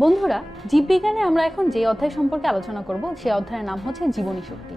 বন্ধুরা, জীববিজ্ঞানে আমরা এখন যে অধ্যায় সম্পর্কে আলোচনা করব সেই অধ্যায়ের নাম হচ্ছে জীবনী শক্তি।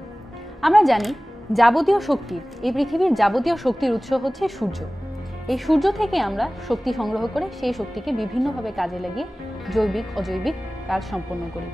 আমরা জানি যাবতীয় শক্তির, এই পৃথিবীর যাবতীয় শক্তির উৎস হচ্ছে সূর্য। এই সূর্য থেকে আমরা শক্তি সংগ্রহ করে সেই শক্তিকে বিভিন্নভাবে কাজে লাগিয়ে জৈবিক, অজৈবিক কাজ সম্পন্ন করি।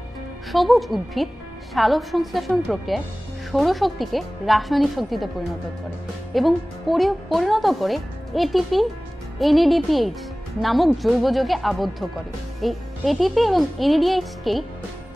সবুজ উদ্ভিদ সালোক সংশ্লেষণ প্রক্রিয়ায় সৌরশক্তিকে রাসায়নিক শক্তিতে পরিণত করে এবং পরিণত করে এটিপি এনএডিপিএইচ নামক জৈব যোগে আবদ্ধ করে। এই এটিপি এবং এনএডিএইচকেই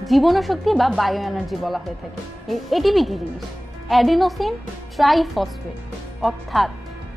জীবনশক্তি বা বায়ো এনার্জি বলা হয়ে থাকে। এই এটিপি কি জিনিস? অ্যাডিনোসিন ট্রাইফসফেট অর্থাৎ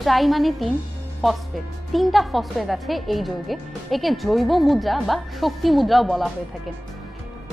ট্রাই মানে তিন ফসফেট তিনটা ফসফেট আছে এই যৌগে। একে জৈব মুদ্রা বা শক্তি মুদ্রাও বলা হয়ে থাকে।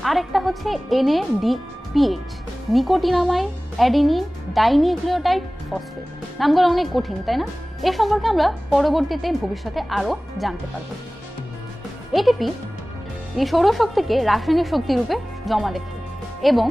আরেকটা হচ্ছে NADPH, nicotinamide, adenine, dinucleotide, phosphate. নামগুলো অনেক কঠিন, তাই না? এ সম্পর্কে আমরা পরবর্তীতে ভবিষ্যতে আরও জানতে পারব। এটিপি এই সৌরশক্তিকে রাসায়নিক শক্তি রূপে জমা রেখে এবং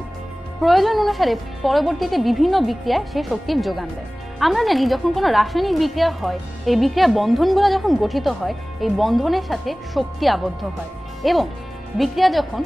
প্রয়োজন অনুসারে পরবর্তীতে বিভিন্ন বিক্রিয়ায় সে শক্তির যোগান দেয়। আমরা জানি যখন কোনো রাসায়নিক বিক্রিয়া হয়, এই বিক্রিয়া বন্ধনগুলো যখন গঠিত হয়, এই বন্ধনের সাথে শক্তি আবদ্ধ হয় এবং বিক্রিয়া যখন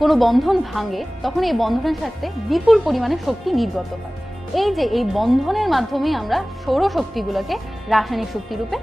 কোনো বন্ধন ভাঙে, তখন এই বন্ধনের সাথে বিপুল পরিমাণে শক্তি নির্গত হয়। এই যে এই বন্ধনের মাধ্যমে আমরা সৌরশক্তিগুলোকে রাসায়নিক শক্তি রূপে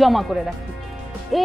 জমা করে রাখি।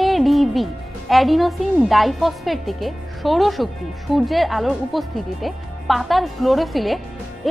এডিবি অ্যাডিনোসিন ডাইফসফেট থেকে সৌরশক্তি সূর্যের আলোর উপস্থিতিতে পাতার ক্লোরোফিলে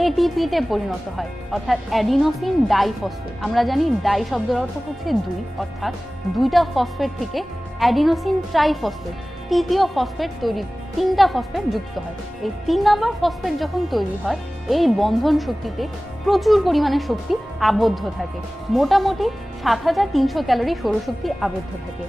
এটিপিতে পরিণত হয়, অর্থাৎ অ্যাডিনোসিন ডাইফসফেট আমরা জানি ডাই শব্দের অর্থ হচ্ছে দুই, অর্থাৎ দুইটা ফসফেট থেকে অ্যাডিনোসিন ট্রাইফসফেট তৃতীয় ফসফেট তৈরি, তিনটা ফসফেট যুক্ত হয়। এই তিন নম্বর ফসফেট যখন তৈরি হয়, এই বন্ধন শক্তিতে প্রচুর পরিমাণে শক্তি আবদ্ধ থাকে। মোটামুটি সাত হাজার তিনশো ক্যালোরি সৌরশক্তি আবদ্ধ থাকে।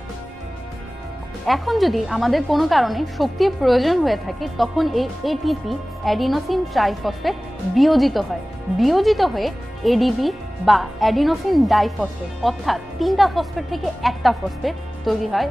এখন যদি আমাদের কোনো কারণে শক্তির প্রয়োজন হয়ে থাকে, তখন এই এটিপি অ্যাডিনোসিন ট্রাইফসফেট বিয়োজিত হয়। বিয়োজিত হয়ে এডিবি বা অ্যাডিনোসিন ডাইফসফেট অর্থাৎ তিনটা ফসফেট থেকে একটা ফসফেট তৈরি হয়।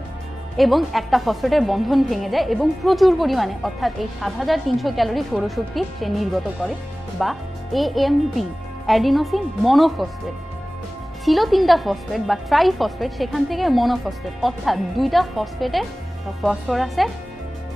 এবং একটা ফসফেটের বন্ধন ভেঙে যায় এবং প্রচুর পরিমাণে, অর্থাৎ এই সাত হাজার তিনশো ক্যালোরি সৌরশক্তি সে নির্গত করে বা এএমপি অ্যাডিনোসিন মনোফসফেট ছিল তিনটা ফসফেট বা ট্রাইফসফেট সেখান থেকে মনোফসফেট অর্থাৎ দুইটা ফসফেটের ফসফরাসের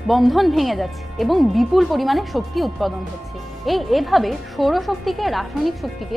বন্ধন ভেঙে যাচ্ছে এবং বিপুল পরিমাণে শক্তি উৎপাদন হচ্ছে। এই এভাবে সৌরশক্তিকে, রাসায়নিক শক্তিকে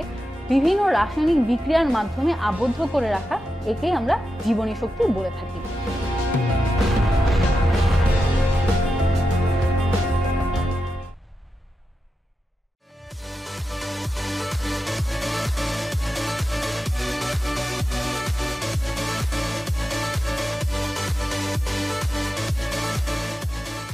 বিভিন্ন রাসায়নিক বিক্রিয়ার মাধ্যমে আবদ্ধ করে রাখা একেই আমরা জীবনী শক্তি বলে থাকি।